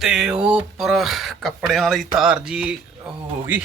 ਤੇ ਉਹ ਉੱਪਰ ਕੱਪੜਿਆਂ ਵਾਲੀ ਤਾਰ ਜੀ ਹੋ ਗਈ,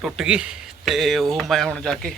ਟੁੱਟ ਗਈ ਤੇ ਉਹ ਮੈਂ ਹੁਣ ਜਾ ਕੇ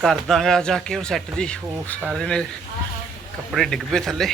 ਕਰ ਦਾਂਗਾ ਜਾ ਕੇ ਉਹ ਸੈੱਟ ਜੀ, ਉਹ ਸਾਰੇ ਨੇ ਕੱਪੜੇ ਡਿੱਗ ਪਏ ਥੱਲੇ,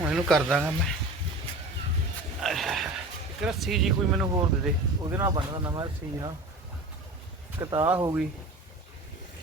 ਹੁਣ ਇਹਨੂੰ ਕਰ ਦਾਂਗਾ ਮੈਂ। ਇੱਕ ਰੱਸੀ ਜੀ ਕੋਈ ਮੈਨੂੰ ਹੋਰ ਦੇ ਦੇ, ਉਹਦੇ ਨਾਲ ਬੰਨ ਦਿੰਦਾ ਮੈਂ ਰੱਸੀ ਹਾਂ ਕਤਾ ਹੋ ਗਈ।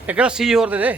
ਇੱਕ ਰੱਸੀ ਜੀ ਹੋਰ ਦੇ ਦੇ।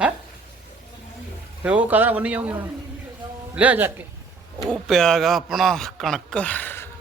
ਹੈ? ਫੇ ਉਹ ਕਾਹਦਾ ਨਾਲ ਬੰਨੀ ਜਾਊਗੀ ਹੁਣ? ਲਿਆ ਜਾ ਕੇ। ਉਹ ਪਿਆਗਾ ਆਪਣਾ ਕਣਕ।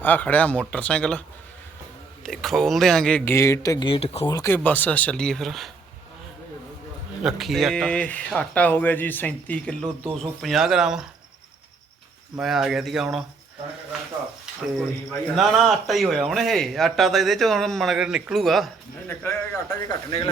ਆ ਖੜਿਆ ਮੋਟਰਸਾਈਕਲ। ਤੇ ਖੋਲ ਦਿਆਂਗੇ ਗੇਟ। ਗੇਟ ਖੋਲ ਕੇ ਬਸ ਚੱਲੀਏ ਫਿਰ। ਰੱਖੀ ਆਟਾ। ਆਟਾ ਹੋ ਗਿਆ ਜੀ 37 ਕਿਲੋ 250 ਗ੍ਰਾਮ। ਮੈਂ ਆ ਗਿਆ ਸੀਗਾ ਹੁਣ। ਨਾ ਨਾ ਆਟਾ ਹੀ ਹੋਇਆ ਹੁਣ ਇਹ। ਆਟਾ ਤਾਂ ਇਹਦੇ ਚ ਹੁਣ ਮਣ ਕੇ ਨਿਕਲੂਗਾ। ਨਹੀਂ ਨਿਕਲੇਗਾ ਆਟਾ ਜੇ ਘੱਟ ਨਹੀਂ।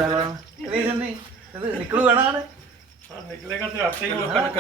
ਨਹੀਂ ਨਿਕਲੂਗਾ ਨਾ ਹਣੇ ਨਿਕਲੇਗਾ ਤੇ ਆਟਾ ਹੀ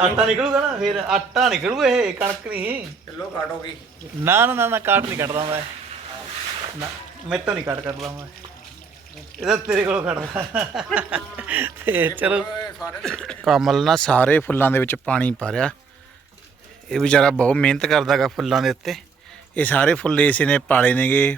ਆਟਾ ਨਿਕਲੂਗਾ ਨਾ ਫਿਰ ਆਟਾ ਨਿਕਲੂ ਇਹ ਕਣਕ ਨਹੀਂ। ਕਿਲੋ ਕਾਟੋਗੀ ਨਾ ਨਾ ਨਾ ਨਾ ਕਾਟ ਨਹੀਂ ਕੱਟਦਾ ਮੈਂ। ਨਾ ਮੈਂ ਤਾਂ ਨਹੀਂ ਕਾਟ ਕੱਟਦਾ ਮੈਂ। ਇਹਦਾ ਤੇਰੇ ਕੋਲੋਂ ਕੱਟਦਾ ਤੇ ਚਲੋ। ਕਮਲ ਨਾ ਸਾਰੇ ਫੁੱਲਾਂ ਦੇ ਵਿੱਚ ਪਾਣੀ ਪਾ ਰਿਹਾ ਇਹ ਵਿਚਾਰਾ ਬਹੁਤ ਮਿਹਨਤ ਕਰਦਾਗਾ ਫੁੱਲਾਂ ਦੇ ਉੱਤੇ। ਇਹ ਸਾਰੇ ਫੁੱਲ ਇਸੇ ਨੇ ਪਾਲੇ ਨੇਗੇ।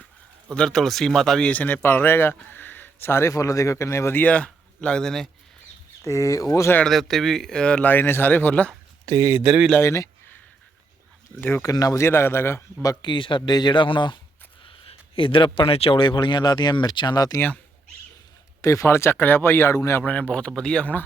ਉਧਰ ਤੁਲਸੀ ਮਾਤਾ ਵੀ ਇਸੇ ਨੇ ਪਾਲ ਰਿਹਾ ਹੈਗਾ ਸਾਰੇ ਫੁੱਲ ਦੇਖੋ ਕਿੰਨੇ ਵਧੀਆ ਲੱਗਦੇ ਨੇ। ਤੇ ਉਹ ਸਾਈਡ ਦੇ ਉੱਤੇ ਵੀ ਲਾਏ ਨੇ ਸਾਰੇ ਫੁੱਲ, ਤੇ ਇੱਧਰ ਵੀ ਲਾਏ ਨੇ। ਦੇਖੋ ਕਿੰਨਾ ਵਧੀਆ ਲੱਗਦਾਗਾ ਬਾਕੀ ਸਾਡੇ ਜਿਹੜਾ ਹੁਣ ਇੱਧਰ ਆਪਾਂ ਨੇ ਚੌਲੇ ਫਲੀਆਂ ਲਾਤੀਆਂ, ਮਿਰਚਾਂ ਲਾਤੀਆਂ, ਤੇ ਫਲ ਚੱਕ ਲਿਆ ਭਾਈ ਆੜੂ ਨੇ, ਆਪਣੇ ਨੇ ਬਹੁਤ ਵਧੀਆ ਹੁਣ।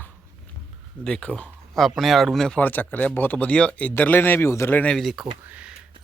ਦੇਖੋ, ਆਪਣੇ ਆੜੂ ਨੇ ਫਲ ਚੱਕ ਲਿਆ, ਬਹੁਤ ਵਧੀਆ। ਇੱਧਰਲੇ ਨੇ ਵੀ, ਉਧਰਲੇ ਨੇ ਵੀ ਦੇਖੋ।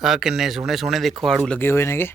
ਆ ਕਿੰਨੇ ਸੋਹਣੇ ਸੋਹਣੇ ਦੇਖੋ ਆੜੂ ਲੱਗੇ ਹੋਏ ਨੇਗੇ।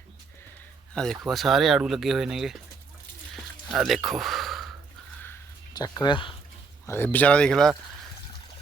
ਆ ਦੇਖੋ, ਆ ਸਾਰੇ ਆੜੂ ਲੱਗੇ ਹੋਏ ਨੇਗੇ। ਆ ਦੇਖੋ, ਚੱਕ ਰਿਹਾ ਇਹ ਵਿਚਾਰਾ ਦੇਖ ਲਾ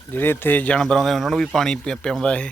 ਜਿਹੜੇ ਇੱਥੇ ਜਾਨਵਰ ਆਉਂਦੇ ਉਹਨਾਂ ਨੂੰ ਵੀ ਪਾਣੀ ਪਿ- ਪਿਆਉਂਦਾ ਇਹ।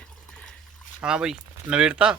ਹਾਂ ਬਈ ਨਵੇੜਤਾ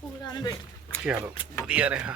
ਪੂਰਾ ਨਵੇਂ ਚਲੋ ਵਧੀਆ ਰਿਹਾ।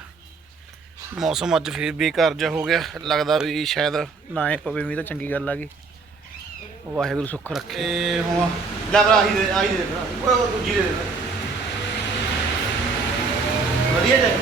ਮੌਸਮ ਅੱਜ ਫਿਰ ਬੇਕਾਰ ਜਿਹਾ ਹੋ ਗਿਆ। ਲੱਗਦਾ ਵੀ ਸ਼ਾਇਦ ਨਾ ਹੀ ਪਵੇ ਮੀਂਹ ਤਾਂ ਚੰਗੀ ਗੱਲ ਆ ਗਈ। ਵਾਹਿਗੁਰੂ ਸੁੱਖ ਰੱਖੇ। ਹੁਣ ਲੈ ਭਰਾ ਆਹੀ ਦੇ ਆਹੀ ਦੇ ਭਰਾ। ਓਏ ਉਹ ਦੂਜੀ ਦੇ ਦੇ ਵਧੀਆ ਜੇ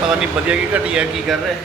ਪਤਾ ਨਹੀਂ ਵਧੀਆ ਕੀ ਘਟਿਆ ਕੀ ਕਰ ਰਹੇ।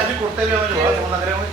ਅੱਜ ਕੁੜਤੇ ਵੀ ਆਵੇਂ ਬੜਾ ਸੋਹਣਾ ਲੱਗ ਰਿਹਾ ਓਏ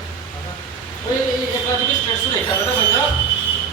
ਓਏ ਇੱਕ ਵਾਰ ਜੀ ਸਟ੍ਰੈਸ ਦੇਖਿਆ ਮੈਂ ਤਾਂ ਬੰਦਾ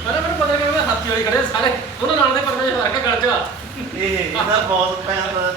ਪਰ ਮੈਨੂੰ ਪਤਾ ਕਿ ਮੈਂ ਹਾਥੀ ਵਾਲੀ ਖੜੇ ਸਾਰੇ। ਦੋਨੋਂ ਨਾਲ ਦੇ ਪਰਦੇ ਜਿਹਾ ਰੱਖ ਕੇ ਗਲ ਚ। ਇਹ ਇਹਦਾ ਬਹੁਤ ਪੈਂਦਾ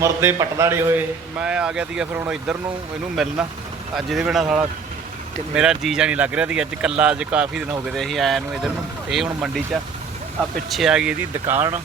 ਮਰਦੇ ਪਟਦਾੜੇ ਹੋਏ। ਮੈਂ ਆ ਗਿਆ ਸੀਗਾ ਫਿਰ ਹੁਣ ਇੱਧਰ ਨੂੰ ਇਹਨੂੰ ਮਿਲਣਾ। ਅੱਜ ਇਹਦੇ ਬਿਨਾ ਸਾਲਾ ਮੇਰਾ ਜੀ ਜਾ ਨਹੀਂ ਲੱਗ ਰਿਹਾ ਸੀ ਅੱਜ ਕੱਲਾ ਅੱਜ ਕਾਫੀ ਦਿਨ ਹੋ ਗਏ ਤੇ ਅਸੀਂ ਆਇਆ ਨੂੰ ਇੱਧਰ ਨੂੰ। ਇਹ ਹੁਣ ਮੰਡੀ 'ਚ ਆ। ਪਿੱਛੇ ਆ ਗਈ ਇਹਦੀ ਦੁਕਾਨ।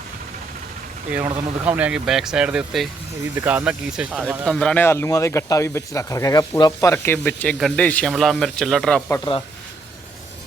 ਇਹ ਹੁਣ ਤੁਹਾਨੂੰ ਦਿਖਾਉਣੇ ਆਗੇ ਬੈਕ ਸਾਈਡ ਦੇ ਉੱਤੇ। ਇਹਦੀ ਦੁਕਾਨ ਦਾ ਕੀ ਸਿਸਟਮ ਹੈ ਪਤੰਦਰਾਂ ਨੇ ਆਲੂਆਂ ਦੇ ਗੱਟਾ ਵੀ ਵਿੱਚ ਰੱਖ ਰੱਖਿਆ ਹੈਗਾ ਪੂਰਾ ਭਰ ਕੇ ਵਿੱਚੇ ਗੰਢੇ ਸ਼ਿਮਲਾ ਮਿਰਚ ਲਟਰਾ ਪਟਰਾ।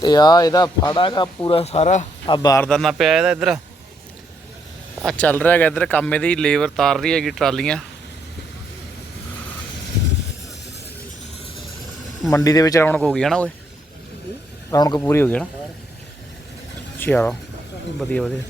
ਤੇ ਆ ਇਹਦਾ ਫਾੜਾਗਾ ਪੂਰਾ ਸਾਰਾ। ਆ ਬਾਰਦਾਨਾ ਪਿਆ ਇਹਦਾ ਇੱਧਰ। ਆ ਚੱਲ ਰਿਹਾ ਹੈਗਾ ਇੱਧਰ ਕੰਮ ਇਹਦੀ ਲੇਬਰ ਤਾਰ ਰਹੀ ਹੈਗੀ ਟਰਾਲੀਆਂ। ਮੰਡੀ ਦੇ ਵਿੱਚ ਰੌਣਕ ਹੋ ਗਈ ਹੈ ਨਾ ਓਏ? ਰੌਣਕ ਪੂਰੀ ਹੋ ਗਈ ਹੈ ਨਾ? ਚਲੋ ਵਧੀਆ ਵਧੀਆ।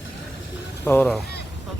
ਹੋਰ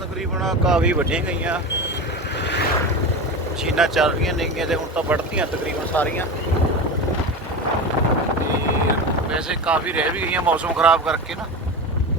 ਤਕਰੀਬਨ ਕਾਫੀ ਵੱਡੀਆਂ ਗਈਆਂ। ਮਸ਼ੀਨਾਂ ਚੱਲ ਰਹੀਆਂ ਨੇਗੀਆਂ ਤੇ ਹੁਣ ਤਾਂ ਵੱਢਤੀਆਂ ਤਕਰੀਬਨ ਸਾਰੀਆਂ। ਤੇ ਵੈਸੇ ਕਾਫੀ ਰਹਿ ਵੀ ਗਈਆਂ, ਮੌਸਮ ਖਰਾਬ ਕਰਕੇ ਨਾ।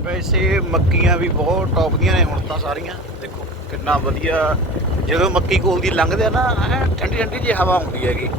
ਵੈਸੇ ਮੱਕੀਆਂ ਵੀ ਬਹੁਤ ਟੌਪ ਦੀਆਂ ਨੇ ਹੁਣ ਤਾਂ ਸਾਰੀਆਂ। ਦੇਖੋ ਕਿੰਨਾ ਵਧੀਆ, ਜਦੋਂ ਮੱਕੀ ਕੋਲ ਦੀ ਲੰਘਦੇ ਆ ਨਾ ਐਨ ਠੰਡੀ ਠੰਡੀ ਜਿਹੀ ਹਵਾ ਹੁੰਦੀ ਹੈਗੀ।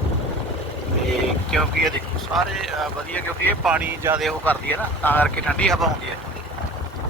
ਤੇ ਕਿਉਂਕਿ ਇਹ ਦੇਖੋ ਸਾਰੇ ਵਧੀਆ ਕਿਉਂਕਿ ਇਹ ਪਾਣੀ ਜ਼ਿਆਦਾ ਉਹ ਕਰਦੀ ਹੈ ਨਾ, ਤਾਂ ਕਰਕੇ ਠੰਡੀ ਹਵਾ ਹੁੰਦੀ ਹੈ।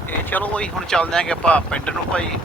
ਤੇ ਚਲੋ ਬਈ ਹੁਣ ਚੱਲਦੇ ਆਂਗੇ ਆਪਾਂ ਪਿੰਡ ਨੂੰ ਭਾਈ